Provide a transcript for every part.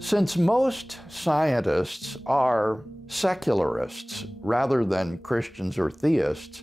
Since most scientists are secularists rather than Christians or theists,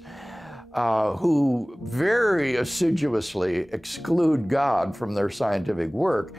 uh, who very assiduously exclude God from their scientific work,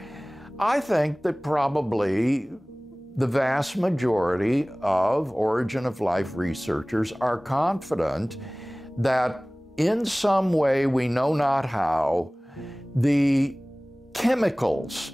I think that probably the vast majority of origin of life researchers are confident that in some way, we know not how, the chemicals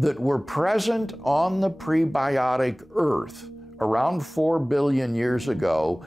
that were present on the prebiotic earth around 4 billion years ago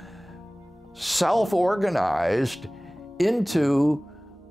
self organized into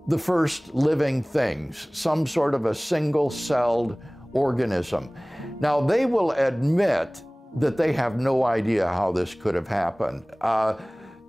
the first living things, some sort of a single celled organism. Now, they will admit that they have no idea how this could have happened. Uh,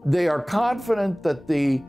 they are confident that the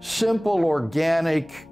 simple organic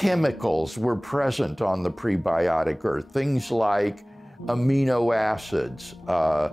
chemicals were present on the prebiotic earth, things like amino acids, uh,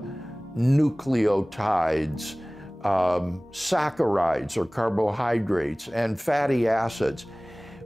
nucleotides, um, saccharides or carbohydrates, and fatty acids.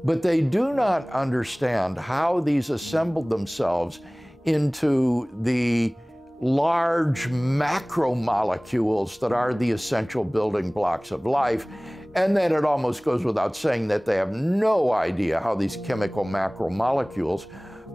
But they do not understand how these assembled themselves into the large macromolecules that are the essential building blocks of life. And then it almost goes without saying that they have no idea how these chemical macromolecules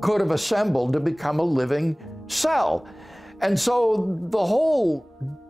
could have assembled to become a living cell. And so the whole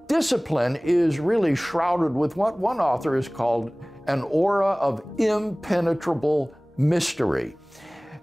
discipline is really shrouded with what one author has called an aura of impenetrable mystery.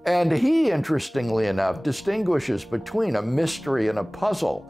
And he, interestingly enough, distinguishes between a mystery and a puzzle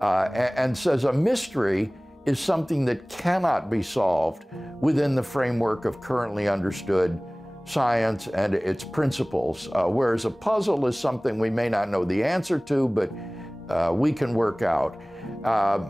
uh, and says a mystery is something that cannot be solved within the framework of currently understood science and its principles, uh, whereas a puzzle is something we may not know the answer to, but uh, we can work out. Uh,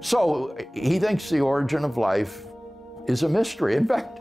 so he thinks the origin of life is a mystery. In fact,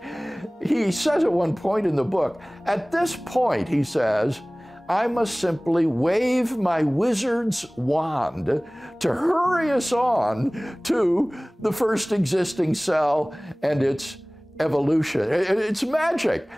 he says at one point in the book, at this point, he says, I must simply wave my wizard's wand to hurry us on to the first existing cell and its evolution. It's magic.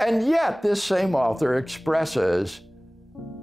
And yet, this same author expresses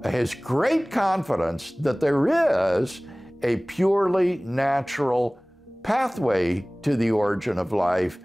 his great confidence that there is a purely natural pathway to the origin of life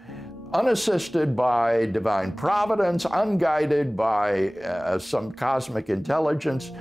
unassisted by divine providence, unguided by uh, some cosmic intelligence,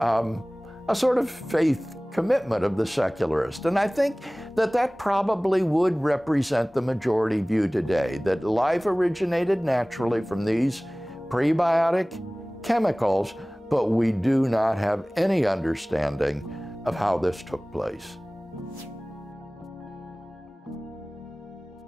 um, a sort of faith commitment of the secularist. And I think that that probably would represent the majority view today, that life originated naturally from these prebiotic chemicals, but we do not have any understanding of how this took place.